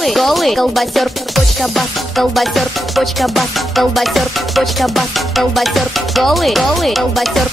голый, голый, колбасер, почка бас, колбасер, почка бас, колбасер, почка бас, колбасер, голый, голый, колбасер,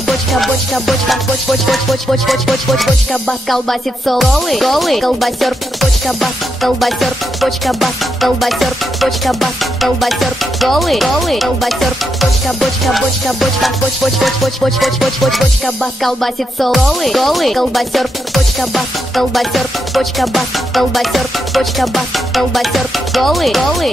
почка, бочка, бочка, бочка, поч, поч, поч, поч, поч, поч, поч, поч, почка бас, колбасит сол, голый, голый, колбасер, почка бас, колбасер, почка бас, колбасер, почка бас, колбасер, голый, голый, колбасер, почка, бочка, бочка, бочка, поч, поч, поч, поч, поч, поч, поч, поч, почка бас, колбасит сол, голый, голый, колбасер, почка бас, колбасер, почка бас, колбасер, почка бас, колбасер, голый, голый,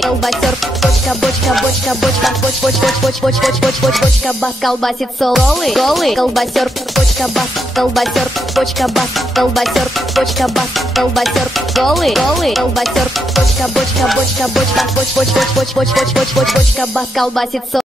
колбасер, почка, бочка, бочка, бочка, поч, поч, поч, поч, поч, поч, поч, поч, почка бас, колбасит сол, голый, голый, колбасер, почка бас, колбасер, почка бас, колбасер, почка бас, колбасер, голый, голый, колбасер, почка, бочка, бочка, бочка, поч, поч, поч, поч, поч, почка бас, колбасит.